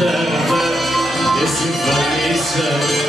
τα και συμφωνήσαμε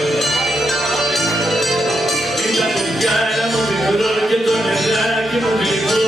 Ήταν το πιάνα μου μικρό και το νεράκι μου γλυκό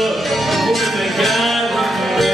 που με μεγάλωνε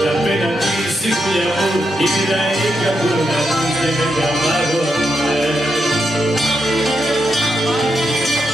Κι απέναντι στη δουλειά μου είδα η καπούνα μου και με καμάγωνε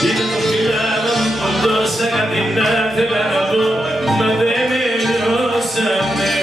Ήταν το φιλάδο μου κοντό σαν κάτι να θέλα να δω μα δεν με νιώσαμε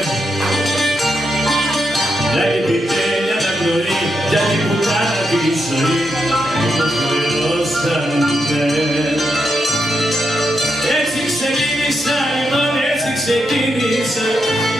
ξεκίνησα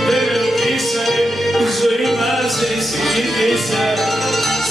δεν με ρωτήσανε τη ζωή μας έτσι συνήθισα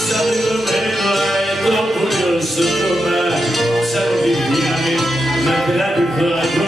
σαν δεδομένο αετό που λιωσόμα σαν τη δύναμη να κρατηθώ ακόμα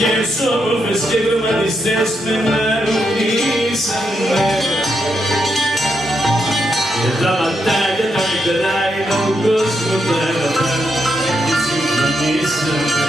πλαστικές όμορφες και χρωματιστές με μαρονίσανε και τα ματάκια τα μικρά είναι ο κόσμο τα αγαπά και συμφωνήσαμε.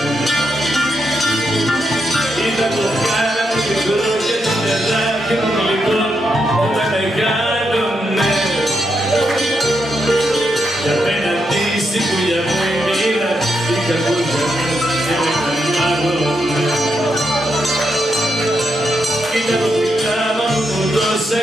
Να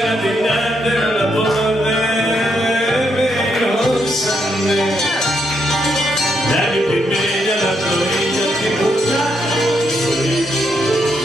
πρωί για την πουτά τη ζωή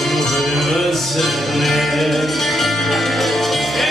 μου χρεώσανε.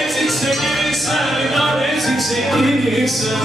Έτσι ξεκίνησα, λοιπόν έτσι ξεκίνησα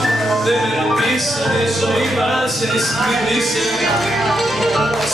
Δεν με ρωτήσανε, η ζωή μας έτσι κρίνησε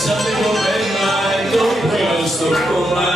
Σαν λιγόμενα το πλέον στο κόμμα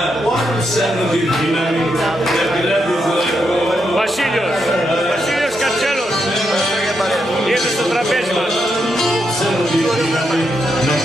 Σαν τη δύναμη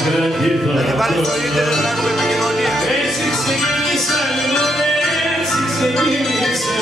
να κρατηθώ Βάλει στο ίντερνετ να έχουμε επικοινωνία. Έτσι ξεκίνησα, λοιπόν, έτσι ξεκίνησα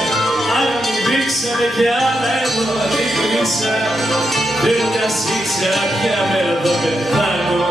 Άλλα μου δείξανε και άλλα εγώ αντίκρισα Δεν μιας ήξερα ποια μέρα θα πεθάνω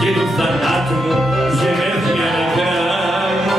Και του θανάτου μου γενέθλια να κάνω.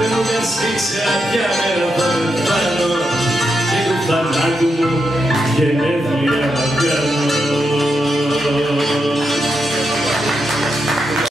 Δεν μιας ήξερα ποια μέρα θα πεθάνω Και του θανάτου μου γενέθλια